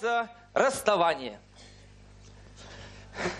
называется расставание.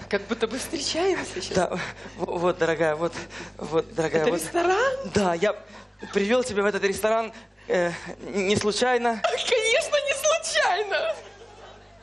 Как будто бы встречаемся сейчас. Да, вот, дорогая, вот, вот, дорогая, Это вот. ресторан? Да, я привел тебя в этот ресторан э, не случайно. Конечно, не случайно.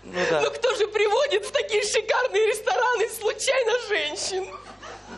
Ну да, Ну кто же приводит в такие шикарные рестораны случайно женщин?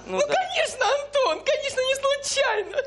ну Ну, да. конечно, Антон, конечно, не случайно.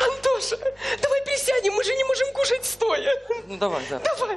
Антоша, давай присядем, мы же не можем кушать стоя. Ну давай, да. Давай.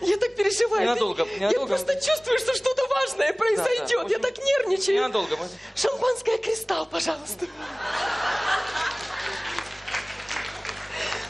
Я так переживаю. Ненадолго, Я ненадолго. просто чувствую, что что-то важное произойдет. Я очень- так нервничаю. Ненадолго. Шампанское кристалл, пожалуйста.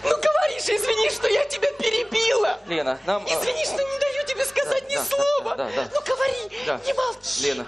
Ну говори же, извини, что я тебя перебила. Лена, нам... э, Извини, что не даю тебе сказать Да, ни да, слова. да, да, да. Ну говори, Да. не молчи. Лена,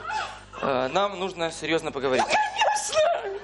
э, нам нужно серьезно поговорить. Конечно.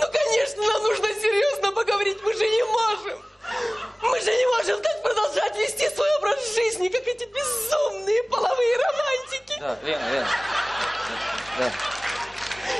Ну, конечно, нам нужно серьезно поговорить. Мы же не можем. Же не можем так продолжать вести свой образ жизни, как эти безумные половые романтики. Да, Лена, Лена. Да.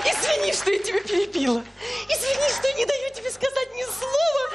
Извини, что я тебя перебила. Извини, что не даю тебе сказать ни слова.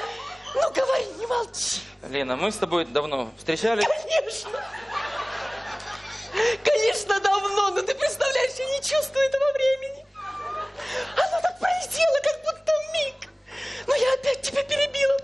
Ну, говори, не молчи. Лена, мы с тобой давно встречались. Конечно, давно, но ты представляешь, я не чувствую этого времени. Оно так пролетело, как будто миг. Но я опять тебя перебила.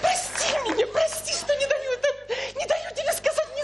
Прости меня, прости, что не даю, это- не даю тебе сказать ни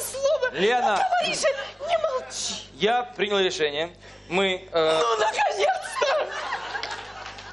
Лена! Ну, говори же, не молчи. Я принял решение. Мы... э, Ну, наконец-то!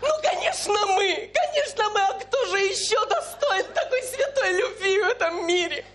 Ну, конечно, мы! Конечно, мы! А кто же еще достоин такой святой любви в этом мире?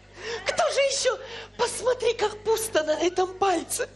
Кто же еще? Посмотри, как пусто на этом пальце.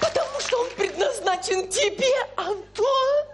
Потому что он предназначен тебе, Антон.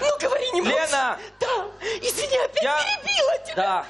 Ну, говори, не молчи. Лена! Да, извини, опять Я- перебила тебя. Да.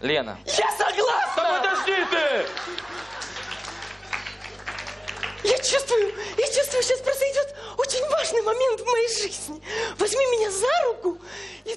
Лена. Я согласна! подожди ты! Я чувствую, я чувствую, сейчас произойдет очень важный момент в моей жизни. Возьми меня за руку и...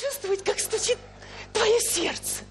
Чувствовать, как стучит твое сердце.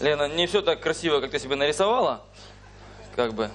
Лена, не все так красиво, как ты себе нарисовала. Как бы.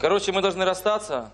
Короче, мы должны расстаться.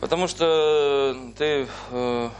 Потому что ты... э,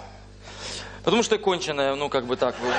потому что ты конченая, ну, как бы так. вот.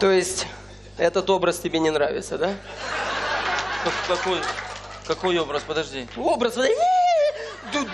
То есть, этот образ тебе не нравится, да? Как- Какой, какой образ? Подожди. Образ, вот, э, ду- ду-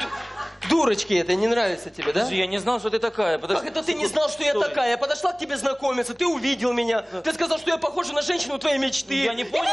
дурочки это не нравится тебе, да? Подожди, я не знал, что ты такая. Подожди. Как это ты не знал, что я Стой. такая? Я подошла к тебе знакомиться, ты увидел меня. Ты сказал, что я похожа на женщину твоей мечты. Я не понял.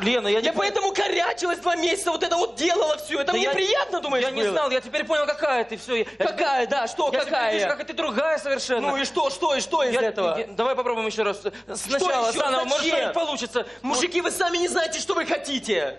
Лена, я не Я понял. поэтому корячилась два месяца, вот это вот делала все. Это Да мне я- приятно, думаешь, Я не было? знал, я теперь понял, какая ты. Все. Какая, да, что, Я какая? теперь вижу, как ты другая совершенно. Ну и что, что, и что из Я- этого? я- давай попробуем еще раз. Сначала, еще? заново, может, что-нибудь получится. Мужики, вы сами не знаете, что вы хотите.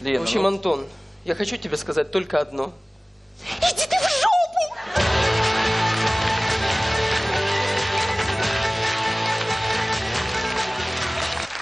Лена, В общем, ну, Антон, я хочу тебе сказать только одно.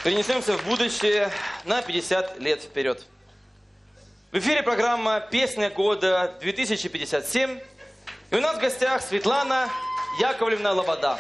Перенесемся в будущее на 50 лет вперед. В эфире программа «Песня года 2057». И у нас в гостях Светлана Яковлевна Лобода.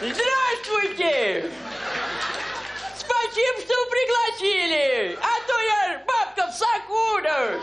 Здравствуйте! Спасибо, что пригласили! А то я бабка в сакунах!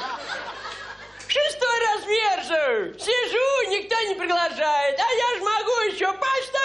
Шестой размер же! Сижу, никто не приглашает, а я ж могу еще... Постой,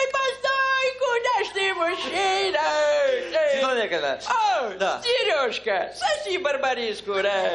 О, Да. Сережка, соси барбариску, да.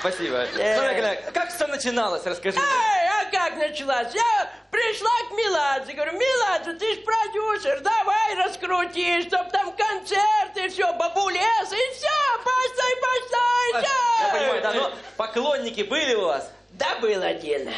Спасибо. Э. Яковлевна, как все начиналось, расскажите. Эй, а как началась? Я пришла к Меладзе, говорю, Меладзе, ты ж продюсер, давай раскрути, чтоб там концерты, все, бабулесы, и все, постой, постой, Я всё. понимаю, да, но поклонники были у вас? Да, был один.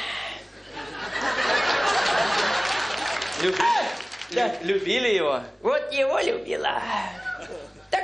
Люби- Да. лю- Любили его? Вот его любила.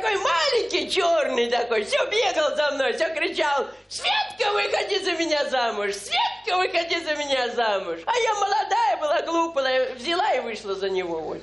Такой маленький, черный такой, все бегал за мной, все кричал, Светка, выходи за меня замуж, Светка, выходи за меня замуж. А я молодая была, глупая, взяла и вышла за него. Вот.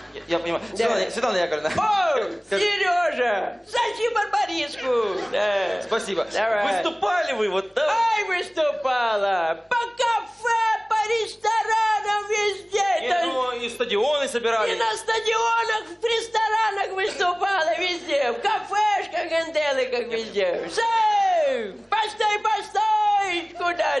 Я, я понимаю. Да. Светлана, Светлана Яковлевна. О, Сережа, соси барбариску. Да. Спасибо. Давай. Выступали вы вот, да? Ай, выступала. По кафе, по ресторанам, везде. И, То- и стадионы И собирали. на стадионах, в ресторанах выступала везде, в кафешках, генделиках везде. Сэй, постой, постой, куда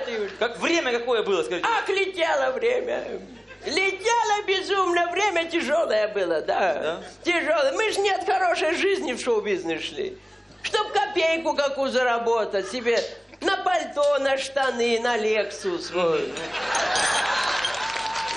ты? уж? Как время какое было, скажите? Ах, летело время. Летело безумно, время тяжелое было, да. Да? Тяжелое. Мы ж не от хорошей жизни в шоу-бизнес шли. Чтоб копейку какую заработать себе на пальто, на штаны, на Лексус. вот.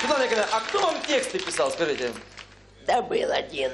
Светлана Яковлевна, а кто вам тексты писал, скажите? Да был один.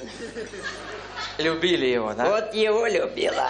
Любили его, да? Вот его любила.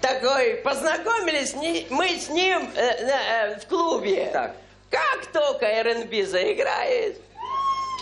Такой, познакомились мы с ним э, э, в клубе. Так. Как только РНБ заиграет,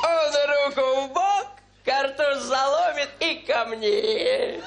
он руку в бок, картуз заломит и ко мне.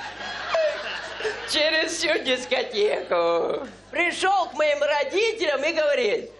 Через всю дискотеку. Пришел к моим родителям и говорит,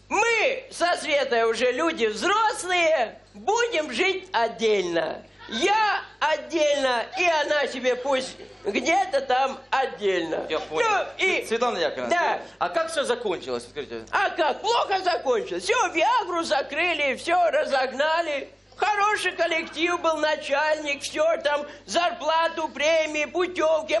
мы со Светой уже люди взрослые, будем жить отдельно. Я отдельно, и она себе пусть где-то там отдельно. Я понял. Ну, и... Светлана Яковлевна, Да. а как все закончилось, скажите? А как? Плохо закончилось. Все, Виагру закрыли, все разогнали. Хороший коллектив был, начальник, все там, зарплату, премии, путевки. А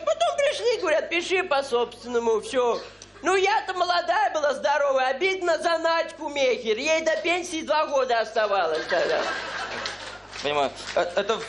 потом пришли, говорят, пиши по собственному, все. Ну, я-то молодая была, здоровая, обидно за Надьку Мехер. Ей до пенсии два года оставалось тогда. Понимаю. Э, Это в,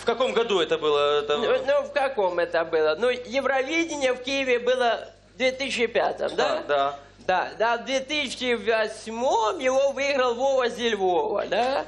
в каком году это было? Это... Ну, ну, в каком это было? Ну, Евровидение в Киеве было в 2005, да? Да, да. Да, да, в 2008 его выиграл Вова Зельвова, да?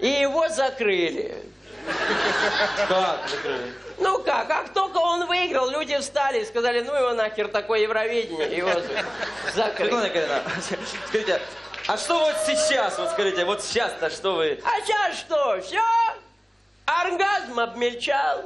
И его закрыли. Как закрыли? Ну как, как только он выиграл, люди встали и сказали, ну его нахер такое Евровидение, его за- Светлана закрыли. Яковлевна, скажите, а что вот сейчас, вот скажите, вот сейчас-то что вы... А сейчас что, все? Оргазм обмельчал.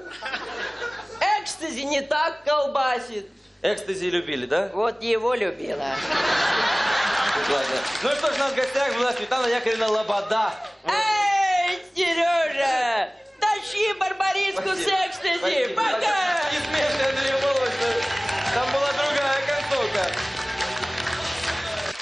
Экстази не так колбасит. Экстази любили, да? Вот его любила. Ладно. Ну что ж, у нас в гостях была Светлана Яковлевна Лобода. Эй, Сережа, тащи барбариску с экстази. Спасибо. Пока. Не смешно, Андрей Володович. Там была другая концовка.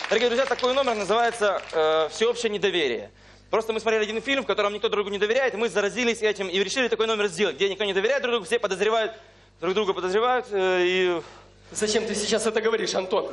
Дорогие друзья, такой номер называется э, «Всеобщее недоверие». Просто мы смотрели один фильм, в котором никто другу не доверяет, и мы заразились этим и решили такой номер сделать, где никто не доверяет друг другу, все подозревают, друг друга подозревают, э, и Зачем ты сейчас это говоришь, Антон?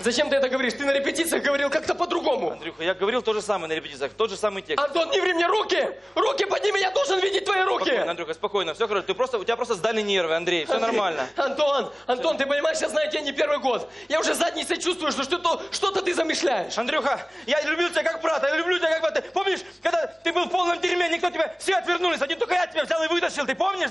Зачем ты это говоришь? Ты на репетициях говорил как-то по-другому. Андрюха, я говорил то же самое на репетициях, тот же самый текст. Антон, не ври мне руки! Руки подними, я должен видеть твои руки! Спокойно, Андрюха, спокойно, все хорошо. Ты просто, у тебя просто сдали нервы, Андрей, все Андрей, нормально. Антон, Антон, ты понимаешь, я знаю тебя не первый год. Я уже задницей чувствую, что что-то, что-то ты замышляешь. Андрюха, я люблю тебя как брата, я люблю тебя как брата. Помнишь, когда ты был в полном дерьме, никто тебя, все отвернулись, один только я тебя взял и вытащил, ты помнишь,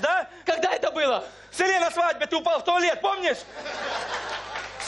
да? Когда это было? В селе на свадьбе ты упал в туалет, помнишь?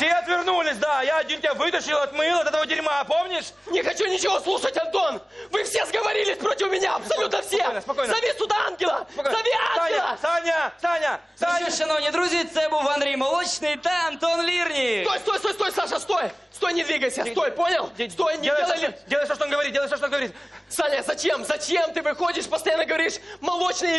Все отвернулись, да, я один тебя вытащил, отмыл от этого дерьма, помнишь? Не хочу ничего слушать, Антон! Вы все сговорились против меня, абсолютно все! Спокойно, спокойно. Зови сюда ангела! Спокойно. Зови ангела! Саня, Саня, Саня, Що, Саня! шановні друзі, це був Андрій Молочний та Антон Лірні. Стой, стой, стой, стой, Саша, стой! Стой, не двигайся, стой, понял? Стой, не Делай, делай... что, делай, что, что он говорит, делай, что, что он говорит. Саня, зачем? Зачем ты выходишь, постоянно говоришь молочный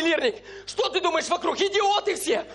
лирник? Что ты думаешь вокруг? Идиоты все!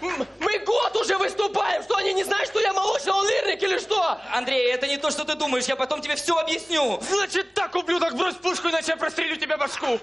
Мы год уже выступаем! Что, они не знают, что я молочный лирник или что? Андрей, это не то, что ты думаешь, я потом тебе все объясню. Значит так, ублюдок, брось пушку, иначе я прострелю тебе башку.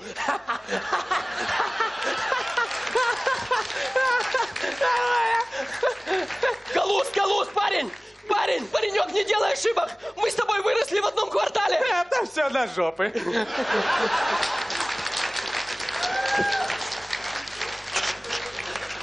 Галус, Галус, парень! Парень, паренек, не делай ошибок! Мы с тобой выросли в одном квартале! Это все до жопы.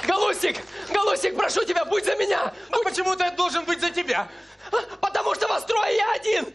Галусик, Галусик, прошу тебя, будь за меня! А будь... почему ты должен быть за тебя. А, потому что вас трое, я один!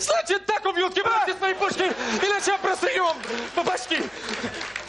Значит так, ублюдки, бросьте свои пушки, иначе я прострелю вам по башке!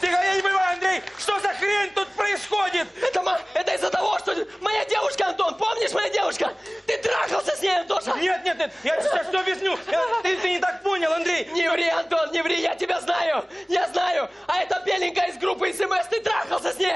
Тихо, я не Андрей, что за хрень тут происходит? Это, это из-за того, что моя девушка, Антон, помнишь, моя девушка? Ты трахался с ней, Антоша? Нет, нет, нет, я сейчас все объясню. Ты, ты не так понял, Андрей. Не ври, Антон, не ври, я тебя знаю. Я знаю. А эта беленькая из группы СМС, ты трахался с ней.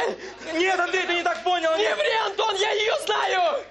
Нет, Андрей, ты не так понял. Не Андрей, ври, Антон, я ее знаю.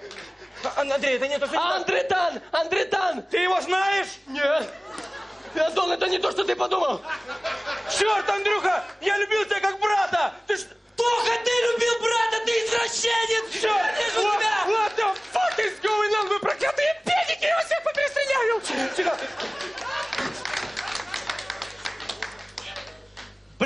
А, Андрей это не то, что... Андретан, Андретан. Ты его знаешь? Нет. Антон, это не то, что ты подумал. Черт, Андрюха,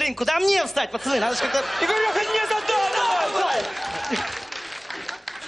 Блин, куда мне встать, пацаны? Надо же как-то... Игорёха, не задал!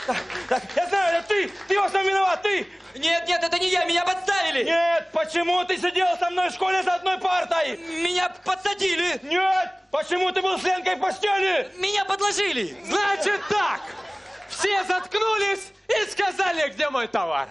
Так, так, я знаю, это ты! Ты во всем виноват, ты! Нет, нет, это не я, меня подставили! Нет, почему ты сидел со мной в школе за одной партой? Меня подсадили! Нет, почему ты был с Ленкой в постели? Меня подложили! Значит так, все заткнулись и сказали, где мой товар.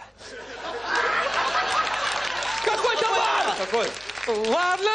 Какой товар? Какой? Ладно,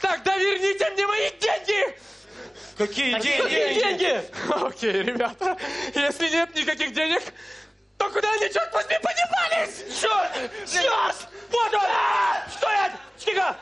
тогда верните мне мои деньги! Какие Какие деньги? Окей, ребята, если нет никаких денег, то куда они, черт возьми, подевались? Черт! Черт! Вот он! Стоять! Тихо!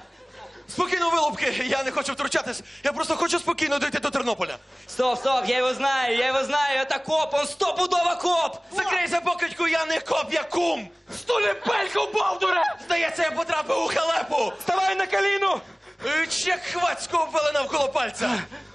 Спокійно, вилупки, я не хочу втручатись. Я просто хочу спокійно дойти до Тернополя. Стоп, стоп, я его знаю, я его знаю, это коп, он стопудово коп! Закрийся, покидьку, я не коп, я кум. Стули пельку, бовдуре! Здається, я потрапив у халепу. Вставай на коліну! Е, Чек хвацько ввели навколо пальця.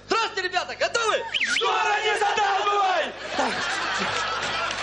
Здравствуйте, ребята, готовы? Скоро не задалбывай! Так,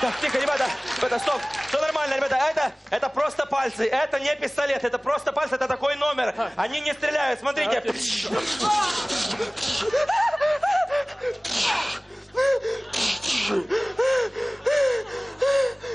так, тихо, ребята, это стоп, все нормально, ребята, это, это просто пальцы, это не пистолет, это просто пальцы, это такой номер, они не стреляют, смотрите.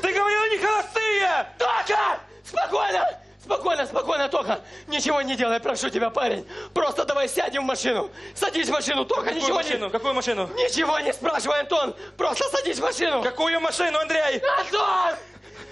Ты говорил, они холостые! Тока! Спокойно! Спокойно, спокойно, Тока! Ничего не делай, прошу тебя, парень! Просто давай сядем в машину! Садись в машину, Тока! Какую Ничего машину? не... Какую машину? Ничего не спрашивай, Антон! Просто садись в машину! Какую машину, Андрей? Антон!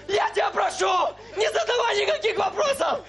Я тебя прошу! Не задавай никаких вопросов!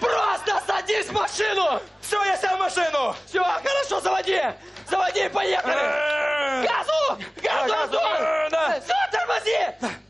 Просто садись в машину! Все, я сел в машину! Все, хорошо, заводи! Заводи, поехали! Газу! Газу, Антон! да. Все, тормози!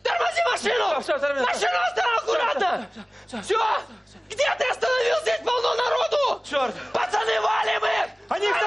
Тормози машину! Всё, тормози. Машину оставь аккуратно! Все! Где ты остановился? Здесь полно народу! Черт! Пацаны, валим их! Они в